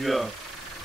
Yeah.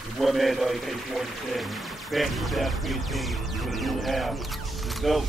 The boy Maddog AK-47. Back to 2015 with a new album. The dope.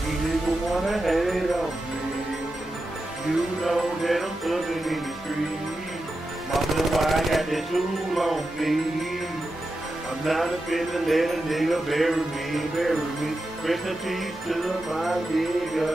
You niggas wanna hate on me. You know that I'm thugging in the street. Mama, why I got that tool on me? I'm not offended, let a nigga bury me, bury me. Rest in peace to my nigga.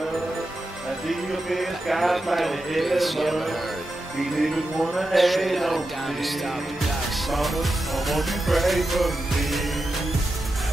I see your bed sky flying in heaven. These niggas wanna hate. Mama, I want you pray for me.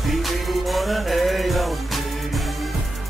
These niggas wanna hate on me.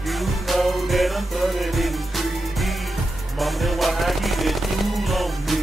You know that I'm thugging in the street. Mama, then why I keep that tool on me?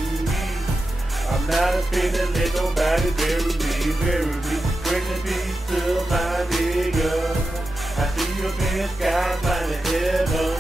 I'm not offended, let nobody bury me, bury me. Rest in peace to my nigga. I see your sky flying in heaven.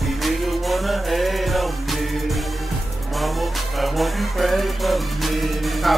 These niggas wanna hate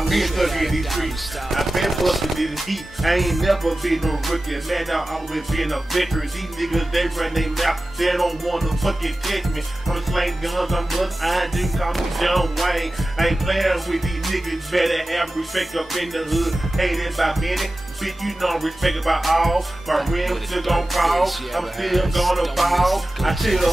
I've been stuck in these streets. I've been busting in the heat. I ain't never been no rookie. Man, now I always been a veteran. These niggas, they run their mouth. They don't want to fucking catch me. I'm slaying guns, I'm bust iron. You call me John Wayne. I ain't playing with these niggas. Better have respect up in the hood. Hated by many. Bitch, you know respect by all. My rims still gon' fall. I'm still gonna ball. I tell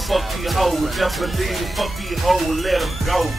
fuck these hoes. Just believe fuck these hoes. Let them go.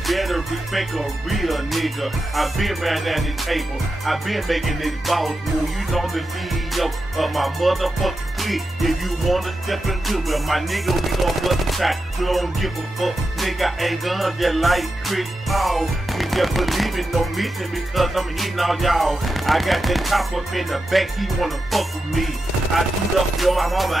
Better respect a real nigga. I been round down this table. I been making this boss move. You know the CEO of my motherfucking clique. If you wanna step into it, my nigga, we gon' bust shot. You don't give a fuck, nigga. Ain't guns just like Chris Paul. You just believe in no mission because I'm hitting all y'all. I got that top up in the back. He wanna fuck with me. I shoot up your mama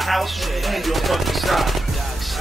house and your fucking shop.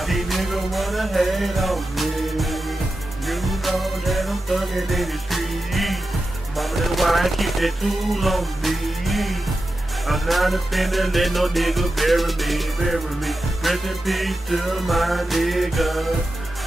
These niggas wanna hate on me. Thugging in the street. Mama, that's why I keep that tool on me. I'm not offended, let no nigga bury me, bury me. Rest in peace to my nigga.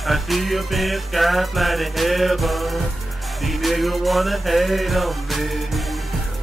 I see your big sky flying in heaven. These niggas wanna hate on me.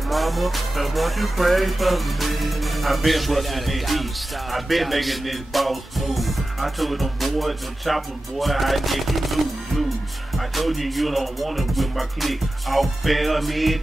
Mama, I want you pray for me. I've been busting the heat. I've been making this boss move. I told them boys, them choppers, boy, I get you lose, lose. I told you you don't want it with my clique. I'll fail me.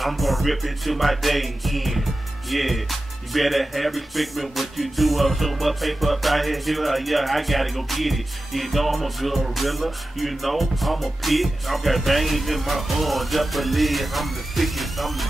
I'm gonna rip it till my day end. Yeah. You better have respect for what you do. I'm so much paper up out here. here. Yeah, I gotta go get it. You know I'm a gorilla. You know I'm a pit. I got veins in my arm. Just believe I'm the sickest. I'm the.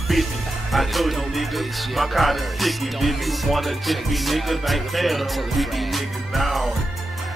I told you niggas, my car is ticket. If you wanna tip me niggas, I ain't fair with these niggas now.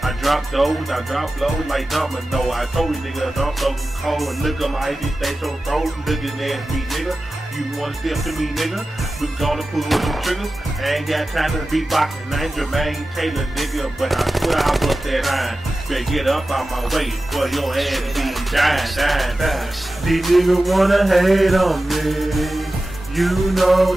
I drop those, I drop lows like domino. I told you niggas I'm so cold. Look at my ID stay so frozen. Looking at me, nigga. You wanna step to me, nigga? We gonna pull some triggers. I ain't got time to be boxing. I ain't Jermaine Taylor, nigga, but I swear I bust that iron. Better get up out my way, for your ass be dying, dying, dying. These niggas wanna hate on me. You know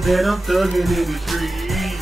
that I'm thugging in the street.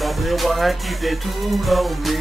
Mama, that's why I keep that tool on me.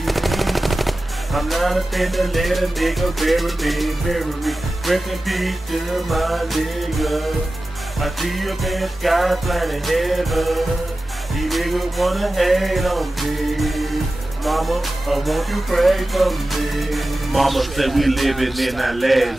I'm not a fan to let a nigga bury me, bury me. Rest in peace to my nigga. I see your bad sky flying in heaven. These niggas wanna hate on me. Mama, I want you pray for me. Mama said we living in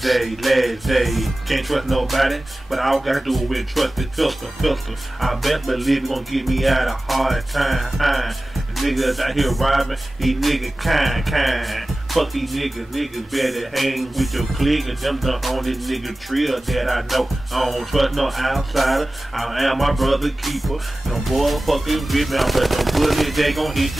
day, last day. Can't trust nobody, but all gotta do is trust the filter, filter. I bet believe it gonna get me out of hard time. Niggas out here robbing, these niggas kind, kind. Fuck these niggas, niggas better hang with your clique and them the only nigga trill that I know. I don't trust no outsider. I am my brother keeper. No boy fucking with me, but no bullet they gon' hit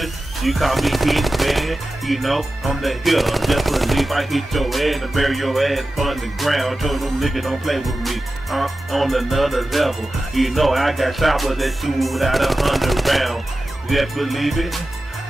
you. You call me hit man, you know, I'm the hitter. Just believe I hit your ass and bury your ass on the ground. Told them niggas don't play with me. Uh, on another level. You know I got choppers that shoot without a hundred rounds. Just believe it.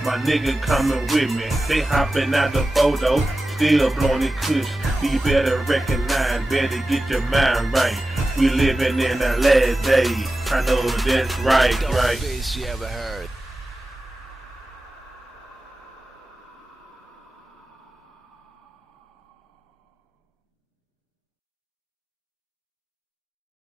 My nigga coming with me. They hopping out the photo, still blowing it kush. You better recognize, better get your mind right. We living in the last day. I know that's right, right. you ever heard.